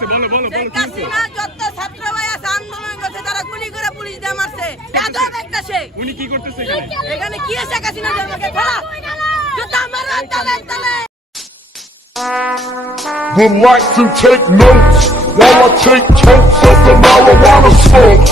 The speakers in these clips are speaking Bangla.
হয়েছে বলো বলো বলো কি যত ছাত্র ভাই আছে আন্দোলন করছে তারা গুলি করে পুলিশ দিয়ে মারছে। যাদব একটা সে উনি কি করতেছে এখানে? এখানে কি আছে কাসিনা জন্মকে ফেলা জুতা মারা তালে তালে। Relax and take notes while I take totes of the marijuana smoke.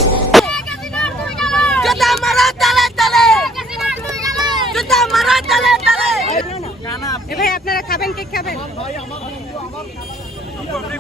জুতা মারা তালে তালে। জুতা মারা তালে তালে। এ ভাই আপনারা খাবেন কেক খাবেন? কে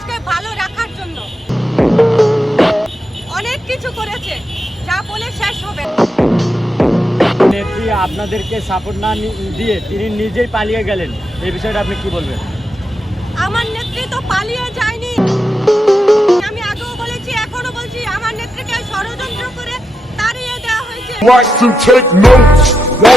মানুষকে ভালো রাখার জন্য। অনেক কিছু করেছে যা বলে শেষ হবে। নেত্রী আপনাদেরকে সাপোর্ট না দিয়ে তিনি নিজেই পালিয়ে গেলেন। এই বিষয়টা আপনি কি বলবেন? আমার নেত্রী তো পালিয়ে যায়নি। আমি আগেও বলেছি এখনও বলছি আমার নেত্রীকে ষড়যন্ত্র করে তাড়িয়ে দেওয়া হয়েছে। While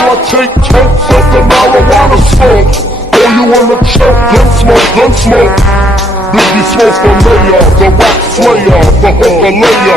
I take Biggie smoke for mayor, the rock slayer, the hooker layer.